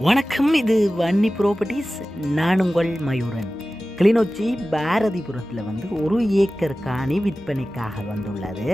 வணக்கம் இது வன்னி ப்ராப்பர்ட்டிஸ் நான் உங்கள் மயூரன். கிளிநொச்சி பாரதிபுரத்தில் வந்து ஒரு ஏக்கர் காணி விற்பனைக்காக வந்துள்ளது.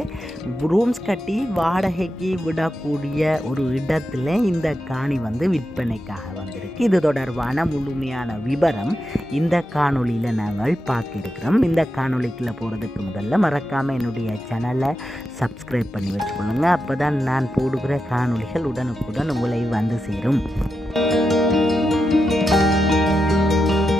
ரூம்ஸ் கட்டி வாடகைக்கு விடக்கூடிய ஒரு இடத்துல இந்த காணி வந்து விற்பனைக்காக வந்திருக்கு. இது தொடர்பான முழுமையான விவரம் இந்த காணொளியில் நாங்கள் பார்க்கிருக்கிறோம். இந்த காணொலிக்குள்ளே போகிறதுக்கு முதல்ல மறக்காமல் என்னுடைய சேனலை சப்ஸ்கிரைப் பண்ணி வச்சுக்கொள்ளுங்க. அப்போ தான் நான் போடுகிற காணொலிகள் உடனுக்குடன் உங்களை வந்து சேரும்.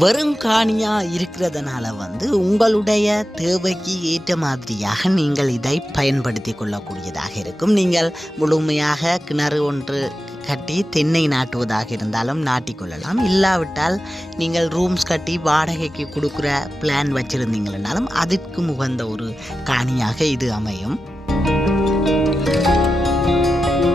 வெறும் காணியாக இருக்கிறதுனால வந்து உங்களுடைய தேவைக்கு ஏற்ற மாதிரியாக நீங்கள் இதை பயன்படுத்தி கொள்ளக்கூடியதாக இருக்கும். நீங்கள் முழுமையாக கிணறு ஒன்று கட்டி தென்னை நாட்டுவதாக இருந்தாலும் நாட்டிக்கொள்ளலாம் இல்லாவிட்டால் நீங்கள் ரூம்ஸ் கட்டி வாடகைக்கு கொடுக்குற பிளான் வச்சுருந்தீங்கன்னாலும் அதற்கு உகந்த ஒரு காணியாக இது அமையும்.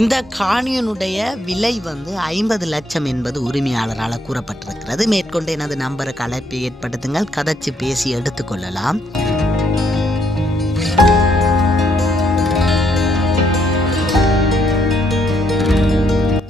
இந்த காணியனுடைய விலை வந்து ஐம்பது லட்சம் என்பது உரிமையாளரால் கூறப்பட்டிருக்கிறது. மேற்கொண்டு எனது நம்பருக்கு அழைப்பை ஏற்படுத்துங்கள். கதைச்சு பேசி எடுத்துக்கொள்ளலாம்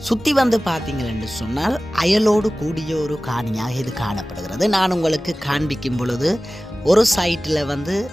சுற்றி வந்து பார்த்தீங்கன்னு சொன்னால் அயலோடு கூடிய ஒரு காணியாக இது காணப்படுகிறது. நான் உங்களுக்கு காண்பிக்கும் பொழுது ஒரு சைட்டில் வந்து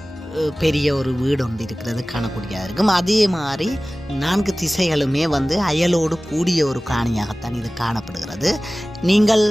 பெரிய ஒரு வீடு ஒன்று இருக்கிறது காணக்கூடியதாக இருக்கும். அதே மாதிரி நான்கு திசைகளுமே வந்து அயலோடு கூடிய ஒரு காணியாகத்தான் இது காணப்படுகிறது. நீங்கள்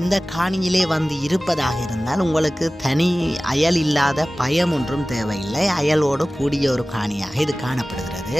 இந்த காணியிலே வந்து இருப்பதாக இருந்தால் உங்களுக்கு தனி அயல் இல்லாத பயம் ஒன்றும் தேவையில்லை. அயலோடு கூடிய ஒரு காணியாக இது காணப்படுகிறது.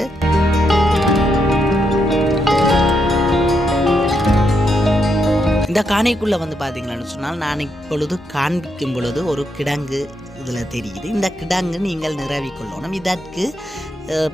இந்த காணைக்குள்ளே வந்து பார்த்தீங்கன்னு சொன்னால் நான் இப்பொழுது காண்பிக்கும் பொழுது ஒரு கிடங்கு இதில் தெரியுது. இந்த கிடங்கு நீங்கள் நிறவிக்கொள்ளணும் இதற்கு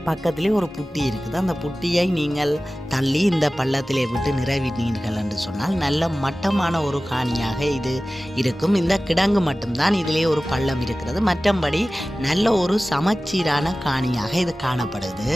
பக்கத்திலே ஒரு புட்டி இருக்குது. அந்த புட்டியை நீங்கள் தள்ளி இந்த பள்ளத்திலே விட்டு நிறவினீர்கள் என்று சொன்னால் நல்ல மட்டமான ஒரு காணியாக இது இருக்கும். இந்த கிடங்கு மட்டும்தான் இதிலே ஒரு பள்ளம் இருக்கிறது. மற்றபடி நல்ல ஒரு சமச்சீரான காணியாக இது காணப்படுது.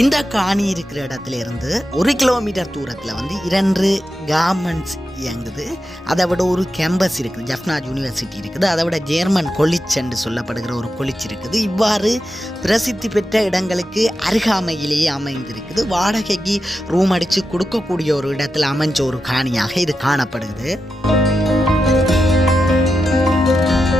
இந்த காணி இருக்கிற இடத்துல இருந்து ஒரு கிலோமீட்டர் தூரத்தில் வந்து இரண்டு கார்மெண்ட்ஸ் இயங்குது. அதை விட ஒரு கேம்பஸ் இருக்குது. ஜஃப்னாஜ் யூனிவர்சிட்டி இருக்குது. அதை விட ஜெர்மன் கொலிச் என்று சொல்லப்படுகிற ஒரு கொலிச் இருக்குது. இவ்வாறு பிரசித்தி பெற்ற இடங்களுக்கு அருகாமையிலேயே அமைந்திருக்குது. வாடகைக்கு ரூம் அடித்து கொடுக்கக்கூடிய ஒரு இடத்தில் அமைஞ்ச ஒரு காணியாக இது காணப்படுது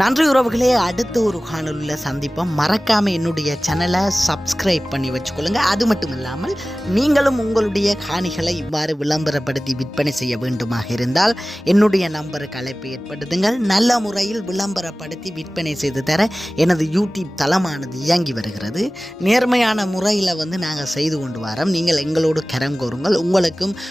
நன்றி உறவுகளே அடுத்த ஒரு காணொலியில் சந்திப்போம். மறக்காமல் என்னுடைய சேனலை சப்ஸ்கிரைப் பண்ணி வச்சுக்கொள்ளுங்க. அது மட்டும் இல்லாமல் நீங்களும் உங்களுடைய காணிகளை இவ்வாறு விளம்பரப்படுத்தி விற்பனை செய்ய வேண்டுமாக இருந்தால் என்னுடைய நம்பருக்கு அழைப்பு ஏற்படுத்துங்கள். நல்ல முறையில் விளம்பரப்படுத்தி விற்பனை செய்து தர எனது யூடியூப் தளமானது இயங்கி வருகிறது. நேர்மையான முறையில் வந்து நாங்கள் செய்து கொண்டு வரோம். நீங்கள் எங்களோடு கரம் கோருங்கள். உங்களுக்கும்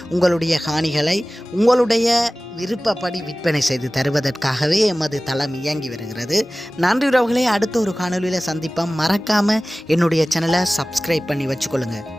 உங்களுடைய காணிகளை உங்களுடைய விருப்பப்படி விற்பனை செய்து தருவதற்காகவே எமது தளம் இயங்கி வருகிறது நன்றி உறவுகளே அடுத்த ஒரு காணொலியில் சந்திப்போம். மறக்காமல் என்னுடைய சேனலை சப்ஸ்கிரைப் பண்ணி வச்சுக்கொள்ளுங்கள்